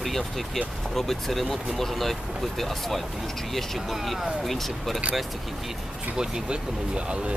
підприємство, яке робить цей ремонт, не може навіть купити асфальт, тому що є ще борги по інших перехрестях, які сьогодні виконані, але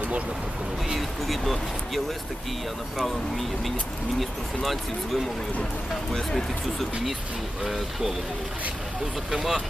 не можна пропонувати. І відповідно є лист, який я направив міністру фінансів з вимогою пояснити цю субміністру е, Колову. Ну, зокрема,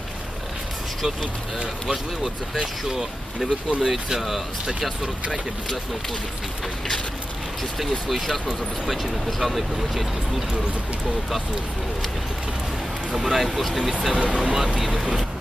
що тут е, важливо, це те, що не виконується стаття 43 бюджетного кодексу України частині своєчасно забезпечення Державної казначейської служби розрахунково касового обслуговування. Тобто забирає кошти місцевої громади і використовує.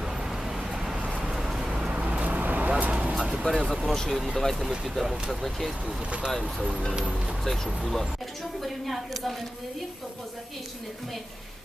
А тепер я запрошую, ну давайте ми підемо в казначейство запитаємося у цей, щоб була Якщо порівняти за минулий рік, то по захищених ми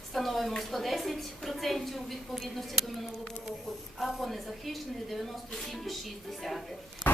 становимо 110% відповідності до минулого року, а по незахищених 97,6%.